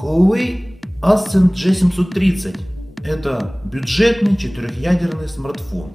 Huawei Ascend G730 – это бюджетный четырехъядерный смартфон.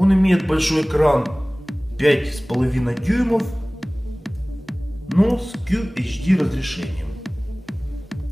Он имеет большой экран 5,5 дюймов, но с QHD разрешением.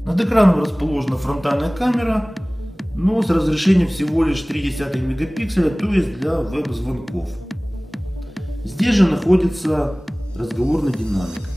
Над экраном расположена фронтальная камера, но с разрешением всего лишь 0,3 мегапикселя, то есть для веб-звонков. Здесь же находится разговорный динамик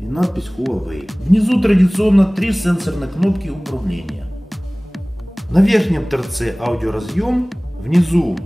и надпись Huawei. Внизу традиционно три сенсорные кнопки управления. На верхнем торце аудиоразъем, внизу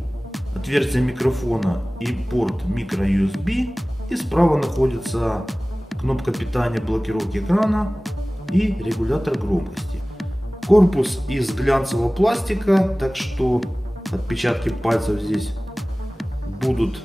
отверстие микрофона и порт microUSB и справа находится кнопка питания блокировки экрана и регулятор громкости. Корпус из глянцевого пластика, так что отпечатки пальцев здесь будут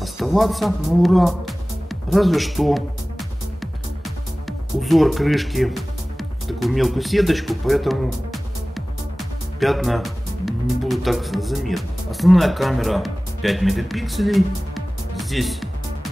оставаться на ура. Разве что узор крышки в такую мелкую сеточку, поэтому пятна не будут так заметны. Основная камера 5 мегапикселей. Здесь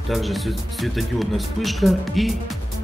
также светодиодная вспышка и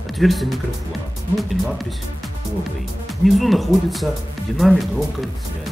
отверстие микрофона. Ну и надпись Huawei. Внизу находится динамик громкой связи.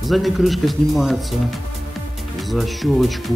Задняя крышка снимается за щелочку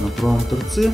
на правом торце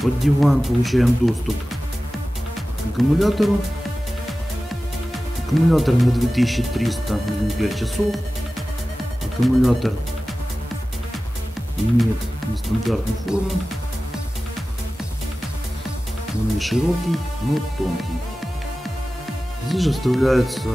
Под диван получаем доступ к аккумулятору. Аккумулятор на 2300 мАч. Аккумулятор имеет нестандартную форму. Он не широкий, но тонкий. Здесь же вставляются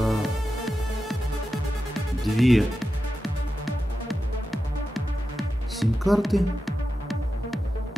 две сим-карты.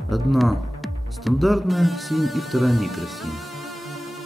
Одна стандартная сим и вторая микросим.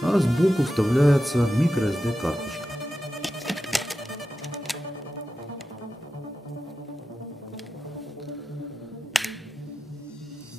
А сбоку вставляется microSD карточка.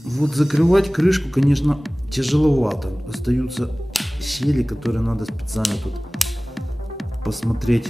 Вот закрывать крышку, конечно, тяжеловато. Остаются щели, которые надо специально тут посмотреть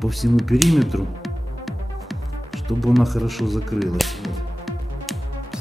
по всему периметру, чтобы она хорошо закрылась.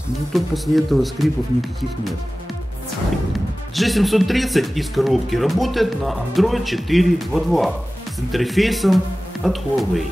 Ну, после этого скрипов никаких нет. G730 из коробки работает на Android 4.2.2 с интерфейсом от Huawei.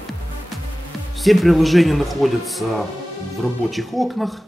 Все приложения находятся в рабочих окнах,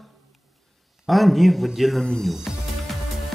а не в отдельном меню.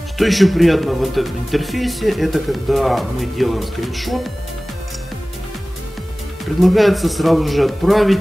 Что еще приятно в этом интерфейсе, это когда мы делаем скриншот, предлагается сразу же отправить,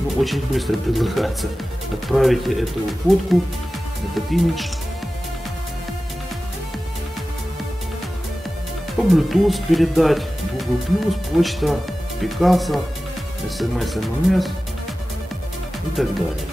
ну очень быстро предлагается, отправите эту фотку, этот имидж по Bluetooth передать, Google+, почта, Picasa, SMS, MMS и так далее.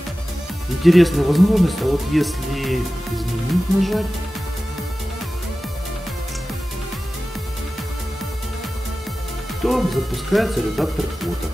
Интересная возможность, а вот если изменить нажать, то запускается редактор фото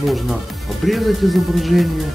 можно обрезать изображение,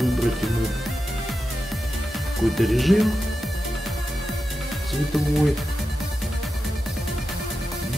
выбрать ему какой-то режим цветовой.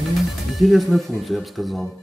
Ну, интересная функция, я бы сказал.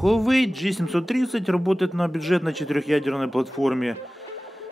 Huawei G730 работает на бюджетной четырехъядерной платформе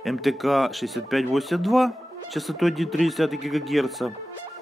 MTK 6582 частотой 1,3 ГГц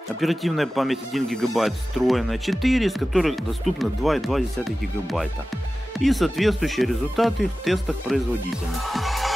Оперативная память 1 гигабайт встроенная, 4, из которых доступно 2,2 гигабайта. И соответствующие результаты в тестах производительности.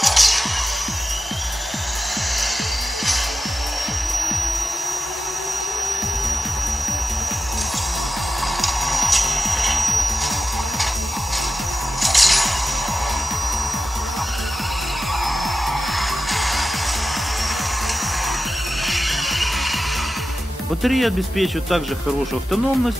Батарея обеспечивает также хорошую автономность,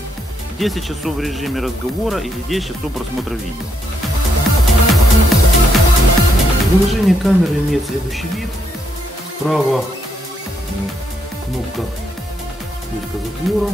10 часов в режиме разговора или 10 часов просмотра видео. Приложение камеры имеет следующий вид. Справа кнопка спуска затвора.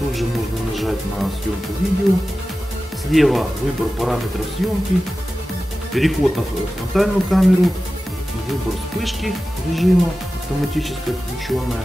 Тут же можно нажать на съемку видео. Слева выбор параметров съемки. Переход на фронтальную камеру. Выбор вспышки режима автоматически включенная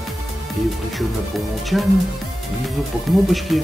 и включенная по умолчанию. Внизу по кнопочке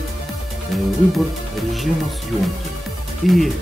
э, выбор режима съемки и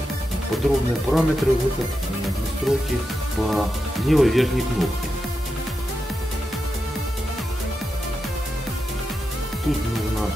подробные параметры выход э, настройки по левой верхней кнопке. Тут нужно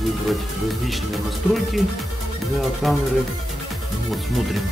выбрать различные настройки для камеры. Вот, смотрим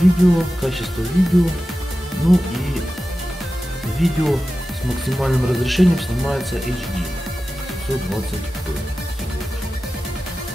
видео, качество видео, ну и видео с максимальным разрешением снимается HD 720p.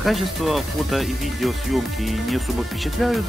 Качество фото и видео съемки не особо впечатляют.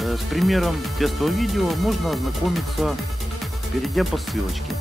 Э, с примером тестового видео можно ознакомиться, перейдя по ссылочке.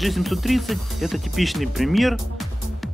G730 это типичный пример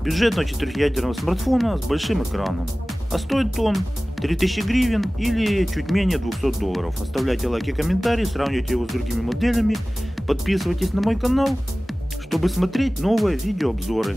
бюджетного четырехъядерного смартфона с большим экраном. А стоит он 3000 гривен или чуть менее 200 долларов. Оставляйте лайки и комментарии, сравнивайте его с другими моделями, подписывайтесь на мой канал, чтобы смотреть новые видеообзоры.